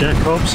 Jacobs